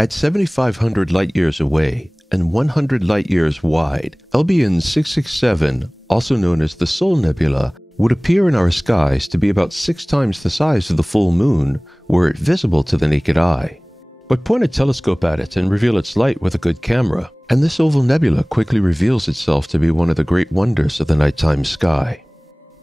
At 7,500 light years away and 100 light years wide, LBN 667, also known as the Soul Nebula, would appear in our skies to be about six times the size of the full moon were it visible to the naked eye. But point a telescope at it and reveal its light with a good camera, and this oval nebula quickly reveals itself to be one of the great wonders of the nighttime sky.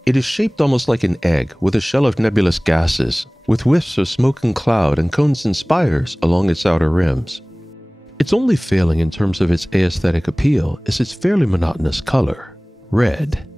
It is shaped almost like an egg with a shell of nebulous gases, with wisps of smoke and cloud and cones and spires along its outer rims. Its only failing in terms of its aesthetic appeal is its fairly monotonous color, red.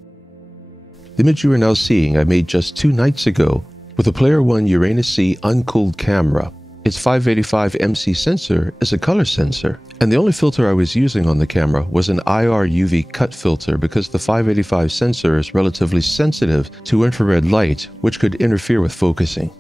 The image you are now seeing I made just two nights ago with a Player One Uranus C uncooled camera. Its 585 MC sensor is a color sensor, and the only filter I was using on the camera was an IR UV cut filter because the 585 sensor is relatively sensitive to infrared light, which could interfere with focusing.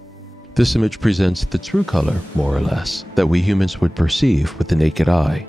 This image presents the true color, more or less, that we humans would perceive with the naked eye.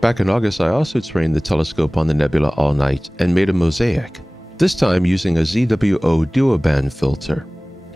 Back in August, I also trained the telescope on the nebula all night and made a mosaic this time using a ZWO duoband filter.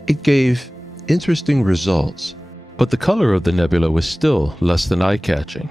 It gave interesting results, but the color of the nebula was still less than eye-catching.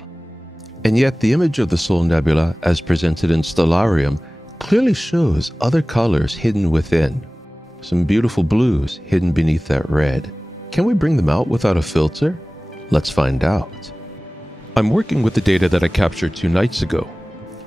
And yet the image of the Soul Nebula, as presented in Stellarium, clearly shows other colors hidden within. Some beautiful blues hidden beneath that red. Can we bring them out without a filter? Let's find out. I'm working with the data that I captured two nights ago,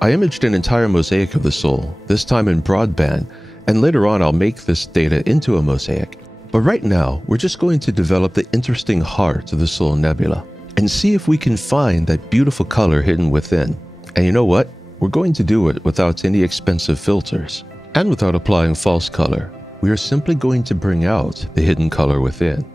I imaged an entire mosaic of the soul, this time in broadband, and later on I'll make this data into a mosaic. But right now, we're just going to develop the interesting heart of the Soul Nebula and see if we can find that beautiful color hidden within. And you know what? We're going to do it without any expensive filters and without applying false color. We are simply going to bring out the hidden color within.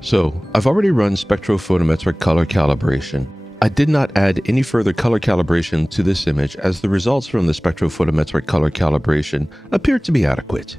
So, I've already run spectrophotometric color calibration I did not add any further color calibration to this image as the results from the spectrophotometric color calibration appeared to be adequate.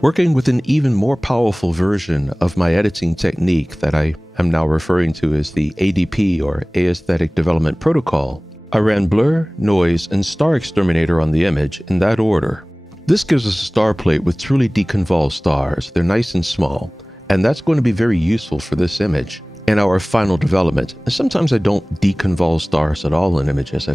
Working with an even more powerful version of my editing technique that I am now referring to as the ADP or Aesthetic Development Protocol, I ran blur, noise, and star exterminator on the image in that order. This gives us a star plate with truly deconvolved stars. They're nice and small, and that's going to be very useful for this image in our final development. Sometimes I don't deconvolve stars at all in images. I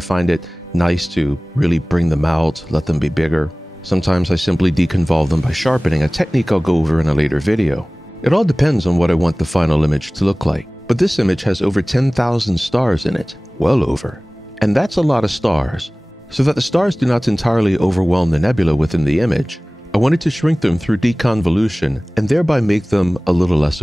find it nice to really bring them out, let them be bigger. Sometimes I simply deconvolve them by sharpening, a technique I'll go over in a later video. It all depends on what I want the final image to look like. But this image has over 10,000 stars in it, well over. And that's a lot of stars. So that the stars do not entirely overwhelm the nebula within the image, I wanted to shrink them through deconvolution and thereby make them a little less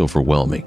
overwhelming.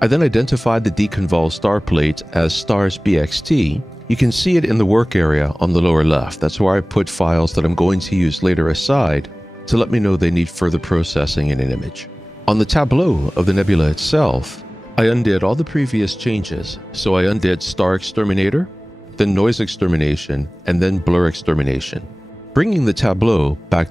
I then identified the deconvolved star plate as stars BXT. You can see it in the work area on the lower left. That's where I put files that I'm going to use later aside to let me know they need further processing in an image. On the tableau of the nebula itself, I undid all the previous changes. So I undid star exterminator, then noise extermination, and then blur extermination, bringing the tableau back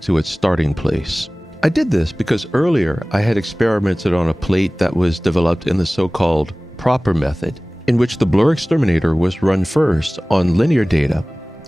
to its starting place. I did this because earlier I had experimented on a plate that was developed in the so-called proper method, in which the blur exterminator was run first on linear data,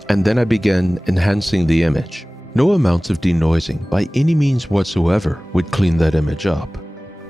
and then I began enhancing the image. No amount of denoising by any means whatsoever would clean that image up.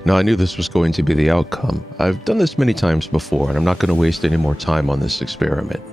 Now I knew this was going to be the outcome. I've done this many times before and I'm not going to waste any more time on this experiment.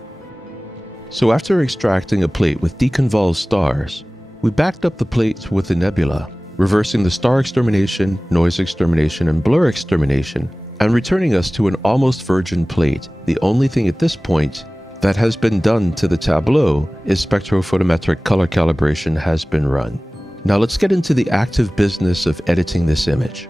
So after extracting a plate with deconvolved stars, we backed up the plate with the nebula reversing the star extermination, noise extermination, and blur extermination, and returning us to an almost virgin plate. The only thing at this point that has been done to the tableau is spectrophotometric color calibration has been run. Now let's get into the active business of editing this image.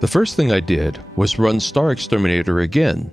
The first thing I did was run Star Exterminator again.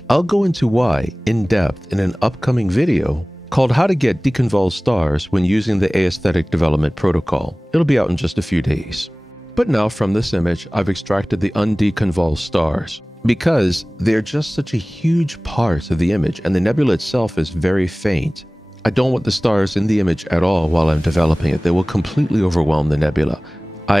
I'll go into why in depth in an upcoming video called How to Get Deconvolved Stars When Using the Aesthetic Development Protocol. It'll be out in just a few days. But now from this image, I've extracted the undeconvolved stars because they're just such a huge part of the image and the nebula itself is very faint. I don't want the stars in the image at all while I'm developing it. They will completely overwhelm the nebula. I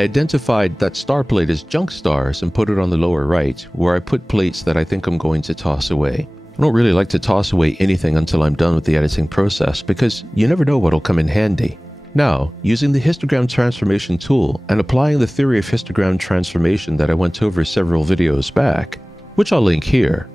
identified that star plate as junk stars and put it on the lower right, where I put plates that I think I'm going to toss away. I don't really like to toss away anything until I'm done with the editing process because you never know what'll come in handy. Now, using the histogram transformation tool and applying the theory of histogram transformation that I went over several videos back, which I'll link here,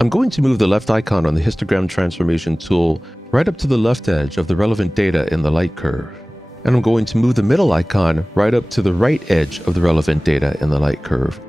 I'm going to move the left icon on the histogram transformation tool right up to the left edge of the relevant data in the light curve. And I'm going to move the middle icon right up to the right edge of the relevant data in the light curve.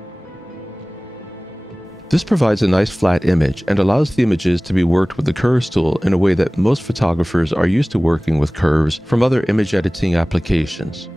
This provides a nice flat image and allows the images to be worked with the curves tool in a way that most photographers are used to working with curves from other image editing applications.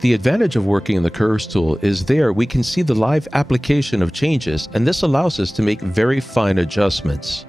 The advantage of working in the Curves tool is there we can see the live application of changes and this allows us to make very fine adjustments.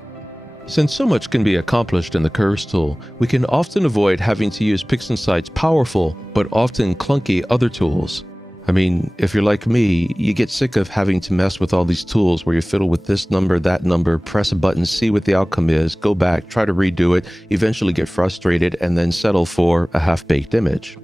Since so much can be accomplished in the Curves tool, we can often avoid having to use PixInsight's powerful but often clunky other tools. I mean, if you're like me, you get sick of having to mess with all these tools where you fiddle with this number, that number, press a button, see what the outcome is, go back, try to redo it, eventually get frustrated, and then settle for a half-baked image.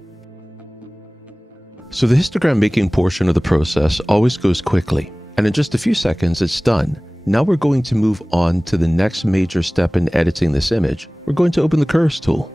So the histogram making portion of the process always goes quickly, and in just a few seconds it's done. Now we're going to move on to the next major step in editing this image. We're going to open the Curves tool.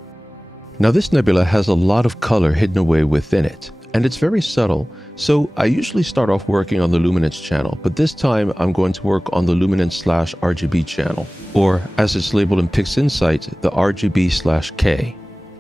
Now this nebula has a lot of color hidden away within it, and it's very subtle, so I usually start off working on the luminance channel, but this time I'm going to work on the luminance slash RGB channel, or as it's labeled in PixInsight, the RGB slash K.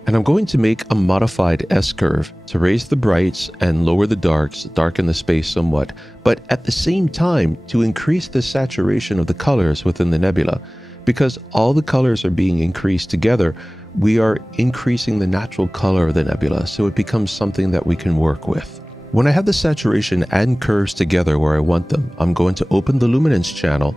And I'm going to make a modified S-curve to raise the brights and lower the darks, darken the space somewhat, but at the same time to increase the saturation of the colors within the nebula. Because all the colors are being increased together, we are increasing the natural color of the nebula, so it becomes something that we can work with. When I have the saturation and curves together where I want them, I'm going to open the luminance channel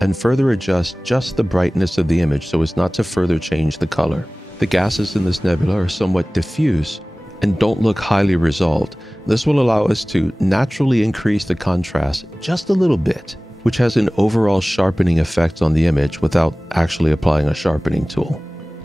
and further adjust just the brightness of the image so as not to further change the color. The gases in this nebula are somewhat diffuse and don't look highly resolved. This will allow us to naturally increase the contrast just a little bit, which has an overall sharpening effect on the image without actually applying a sharpening tool.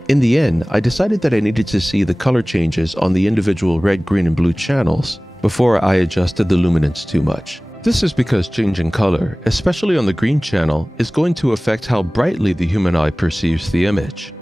In the end, I decided that I needed to see the color changes on the individual red, green, and blue channels before I adjusted the luminance too much. This is because changing color, especially on the green channel, is going to affect how brightly the human eye perceives the image.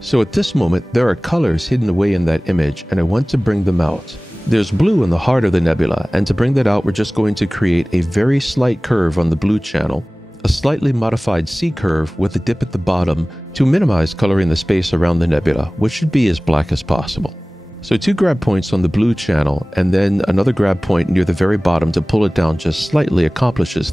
So at this moment, there are colors hidden away in that image and I want to bring them out. There's blue in the heart of the nebula and to bring that out we're just going to create a very slight curve on the blue channel, a slightly modified C curve with a dip at the bottom to minimize coloring the space around the nebula, which should be as black as possible. So two grab points on the blue channel and then another grab point near the very bottom to pull it down just slightly accomplishes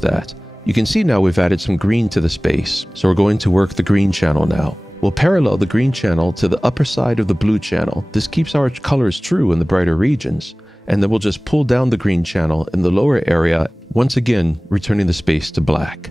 that. You can see now we've added some green to the space, so we're going to work the green channel now. We'll parallel the green channel to the upper side of the blue channel. This keeps our colors true in the brighter regions. And then we'll just pull down the green channel in the lower area, once again returning the space to black.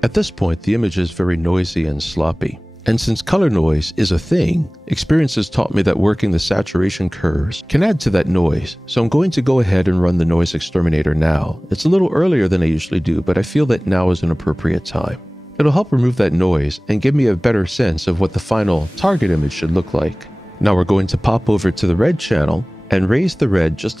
At this point, the image is very noisy and sloppy. And since color noise is a thing, experience has taught me that working the saturation curves can add to that noise, so I'm going to go ahead and run the noise exterminator now. It's a little earlier than I usually do, but I feel that now is an appropriate time. It'll help remove that noise and give me a better sense of what the final target image should look like. Now we're going to pop over to the red channel and raise the red just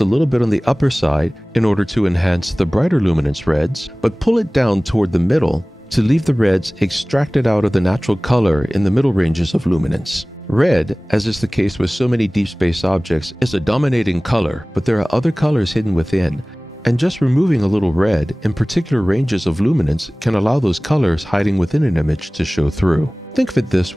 a little bit on the upper side in order to enhance the brighter luminance reds, but pull it down toward the middle to leave the reds extracted out of the natural color in the middle ranges of luminance. Red, as is the case with so many deep space objects, is a dominating color, but there are other colors hidden within, and just removing a little red in particular ranges of luminance can allow those colors hiding within an image to show through. Think of it this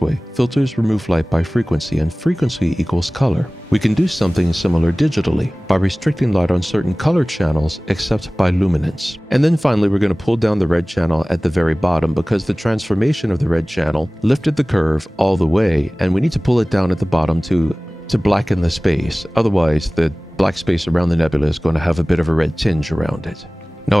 way, filters remove light by frequency and frequency equals color. We can do something similar digitally by restricting light on certain color channels except by luminance. And then finally we're going to pull down the red channel at the very bottom because the transformation of the red channel lifted the curve all the way and we need to pull it down at the bottom to to blacken the space. Otherwise the black space around the nebula is going to have a bit of a red tinge around it. Now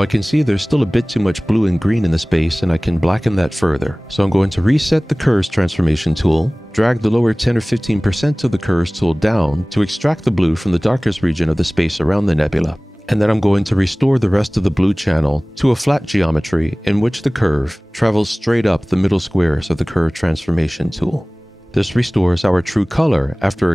I can see there's still a bit too much blue and green in the space and I can blacken that further. So I'm going to reset the curves transformation tool, drag the lower 10 or 15% of the curves tool down to extract the blue from the darkest region of the space around the nebula. And then I'm going to restore the rest of the blue channel to a flat geometry in which the curve travels straight up the middle squares of the curve transformation tool. This restores our true color after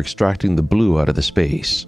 extracting the blue out of the space.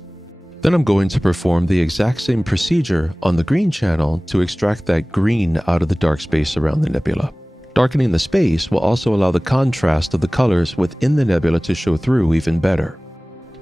Then I'm going to perform the exact same procedure on the green channel to extract that green out of the dark space around the nebula. Darkening the space will also allow the contrast of the colors within the nebula to show through even better.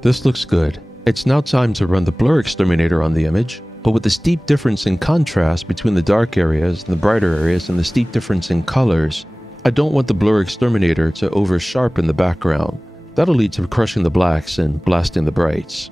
This looks good. It's now time to run the blur exterminator on the image, but with the steep difference in contrast between the dark areas and the brighter areas and the steep difference in colors, I don't want the blur exterminator to over sharpen the background. That'll lead to crushing the blacks and blasting the brights.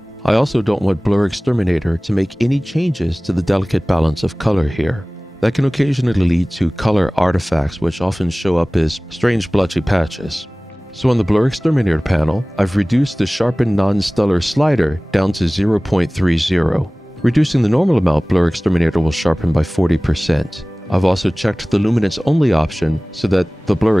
I also don't want Blur Exterminator to make any changes to the delicate balance of color here. That can occasionally lead to color artifacts which often show up as strange blotchy patches. So on the Blur Exterminator panel, I've reduced the Sharpen Non-Stellar slider down to 0.30. Reducing the normal amount Blur Exterminator will sharpen by 40%. I've also checked the luminance only option so that the blur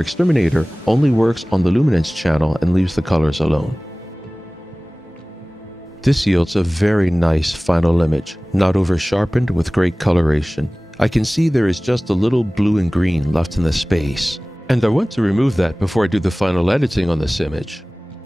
exterminator only works on the luminance channel and leaves the colors alone. This yields a very nice final image, not over sharpened with great coloration. I can see there is just a little blue and green left in the space. And I want to remove that before I do the final editing on this image.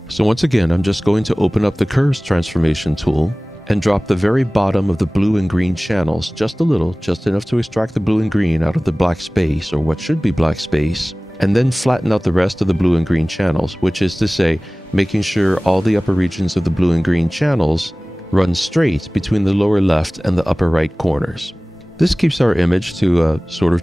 So once again, I'm just going to open up the Curves Transformation tool and drop the very bottom of the blue and green channels just a little, just enough to extract the blue and green out of the black space, or what should be black space, and then flatten out the rest of the blue and green channels, which is to say, making sure all the upper regions of the blue and green channels run straight between the lower left and the upper right corners. This keeps our image to a sort of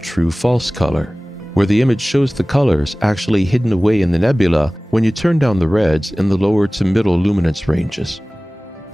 true false color, where the image shows the colors actually hidden away in the nebula when you turn down the reds in the lower to middle luminance ranges.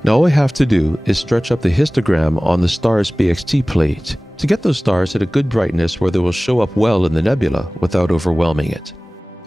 Now all I have to do is stretch up the histogram on the star's BXT plate to get those stars at a good brightness where they will show up well in the nebula without overwhelming it.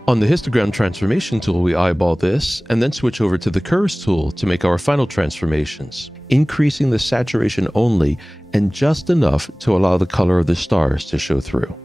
On the histogram transformation tool, we eyeball this and then switch over to the curves tool to make our final transformations, increasing the saturation only and just enough to allow the color of the stars to show through.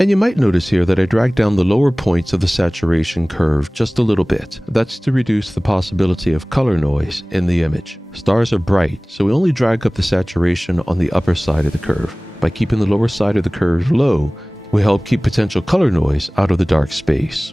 And you might notice here that I drag down the lower points of the saturation curve just a little bit. That's to reduce the possibility of color noise in the image. Stars are bright, so we only drag up the saturation on the upper side of the curve. By keeping the lower side of the curve low, we help keep potential color noise out of the dark space.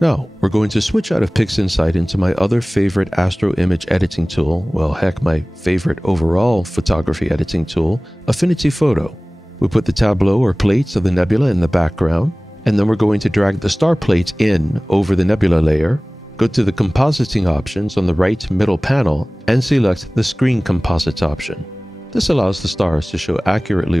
Now, we're going to switch out of PixInsight into my other favorite astro image editing tool, well heck, my favorite overall photography editing tool, Affinity Photo. We put the tableau or plates of the nebula in the background, and then we're going to drag the star plates in over the nebula layer, go to the compositing options on the right middle panel, and select the screen composites option. This allows the stars to show accurately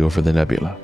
over the nebula.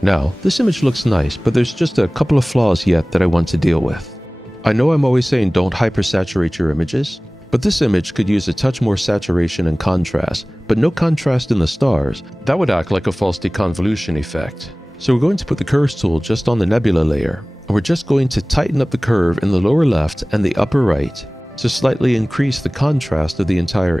Now, this image looks nice, but there's just a couple of flaws yet that I want to deal with. I know I'm always saying don't hypersaturate your images, but this image could use a touch more saturation and contrast, but no contrast in the stars. That would act like a false deconvolution effect. So we're going to put the curves tool just on the nebula layer, and we're just going to tighten up the curve in the lower left and the upper right to slightly increase the contrast of the entire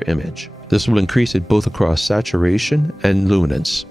image. This will increase it both across saturation and luminance.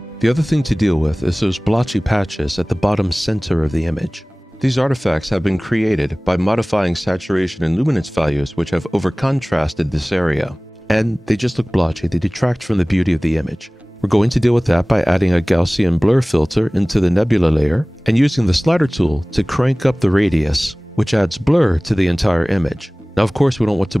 The other thing to deal with is those blotchy patches at the bottom center of the image. These artifacts have been created by modifying saturation and luminance values which have overcontrasted this area. And they just look blotchy, they detract from the beauty of the image. We're going to deal with that by adding a Gaussian blur filter into the nebula layer and using the slider tool to crank up the radius, which adds blur to the entire image. Now of course we don't want to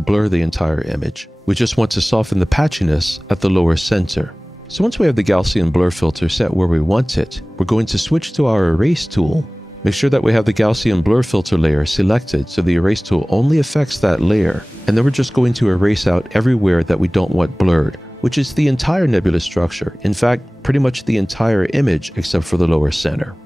blur the entire image, we just want to soften the patchiness at the lower center. So once we have the Gaussian blur filter set where we want it, we're going to switch to our erase tool Make sure that we have the Gaussian blur filter layer selected so the erase tool only affects that layer. And then we're just going to erase out everywhere that we don't want blurred, which is the entire nebula structure. In fact, pretty much the entire image except for the lower center.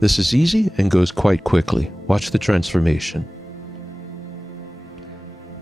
This is easy and goes quite quickly. Watch the transformation.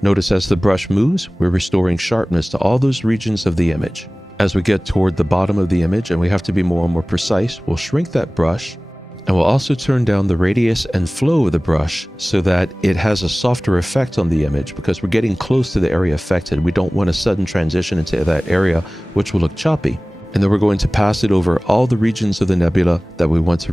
Notice as the brush moves, we're restoring sharpness to all those regions of the image. As we get toward the bottom of the image and we have to be more and more precise, we'll shrink that brush and we'll also turn down the radius and flow of the brush so that it has a softer effect on the image because we're getting close to the area affected. We don't want a sudden transition into that area, which will look choppy. And then we're going to pass it over all the regions of the nebula that we want to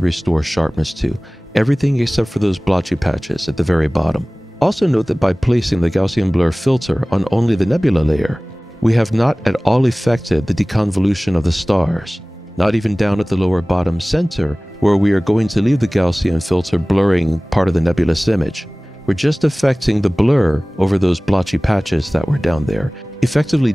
restore sharpness to. Everything except for those blotchy patches at the very bottom. Also note that by placing the Gaussian blur filter on only the nebula layer, we have not at all affected the deconvolution of the stars not even down at the lower bottom center, where we are going to leave the Gaussian filter blurring part of the nebulous image. We're just affecting the blur over those blotchy patches that were down there, effectively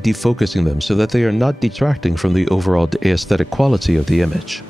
defocusing them so that they are not detracting from the overall aesthetic quality of the image.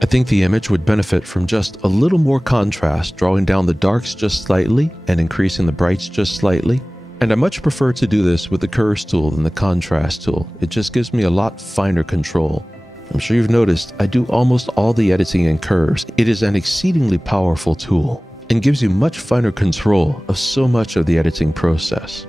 I think the image would benefit from just a little more contrast, drawing down the darks just slightly and increasing the brights just slightly. And I much prefer to do this with the curves tool than the contrast tool. It just gives me a lot finer control. I'm sure you've noticed I do almost all the editing in curves. It is an exceedingly powerful tool and gives you much finer control of so much of the editing process.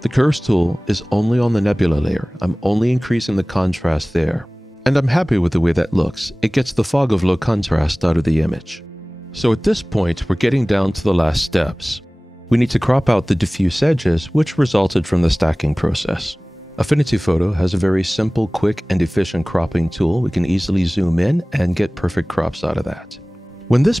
The curves tool is only on the nebula layer. I'm only increasing the contrast there. And I'm happy with the way that looks. It gets the fog of low contrast out of the image. So at this point, we're getting down to the last steps. We need to crop out the diffuse edges, which resulted from the stacking process. Affinity Photo has a very simple, quick, and efficient cropping tool. We can easily zoom in and get perfect crops out of that. When this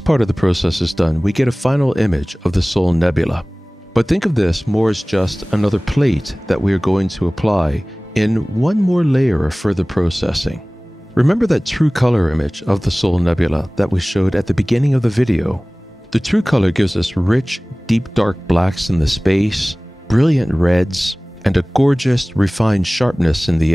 part of the process is done, we get a final image of the Soul Nebula. But think of this more as just another plate that we are going to apply in one more layer of further processing. Remember that true color image of the Soul Nebula that we showed at the beginning of the video? The true color gives us rich, deep dark blacks in the space, brilliant reds, and a gorgeous, refined sharpness in the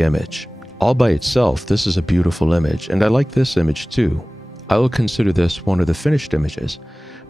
image. All by itself, this is a beautiful image, and I like this image too. I will consider this one of the finished images.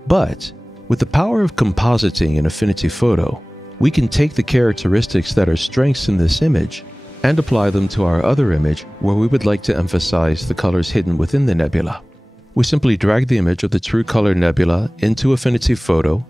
But with the power of compositing in Affinity Photo, we can take the characteristics that are strengths in this image and apply them to our other image where we would like to emphasize the colors hidden within the nebula. We simply drag the image of the True Color Nebula into Affinity Photo,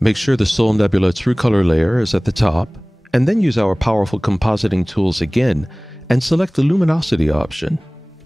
make sure the Soul Nebula True Color layer is at the top, and then use our powerful compositing tools again and select the luminosity option.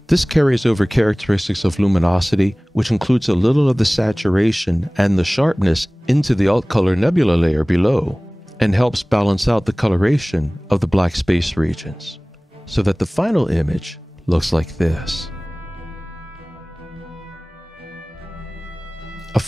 This carries over characteristics of luminosity, which includes a little of the saturation and the sharpness into the alt color nebula layer below, and helps balance out the coloration of the black space regions, so that the final image looks like this.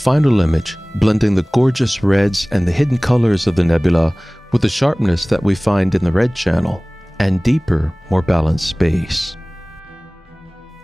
Final image blending the gorgeous reds and the hidden colors of the nebula with the sharpness that we find in the red channel and deeper, more balanced space.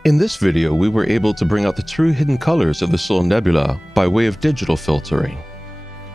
In this video, we were able to bring out the true hidden colors of the Soul Nebula by way of digital filtering.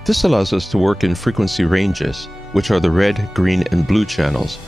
This allows us to work in frequency ranges, which are the red, green, and blue channels.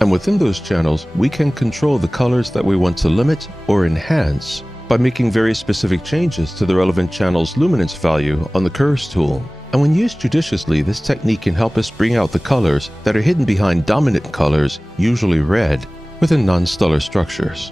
And within those channels, we can control the colors that we want to limit or enhance by making very specific changes to the relevant channel's luminance value on the Curves tool. And when used judiciously, this technique can help us bring out the colors that are hidden behind dominant colors, usually red, within non-stellar structures.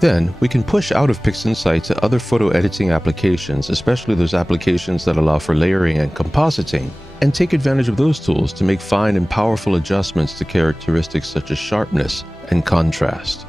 Then, we can push out of PixInsight to other photo editing applications, especially those applications that allow for layering and compositing, and take advantage of those tools to make fine and powerful adjustments to characteristics such as sharpness and contrast.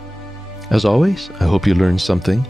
As always, I hope you learned something.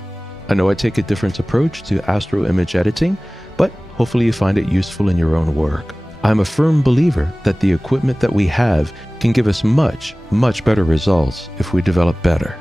I know I take a different approach to astro image editing, but hopefully you find it useful in your own work. I'm a firm believer that the equipment that we have can give us much, much better results if we develop better.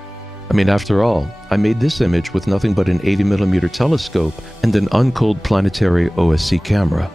I mean, after all, I made this image with nothing but an 80mm telescope and an uncooled planetary OSC camera.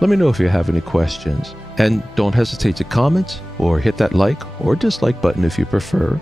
Let me know if you have any questions, and don't hesitate to comment or hit that like or dislike button if you prefer.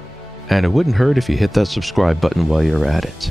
And it wouldn't hurt if you hit that subscribe button while you're at it.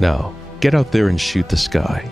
Now, get out there and shoot the sky.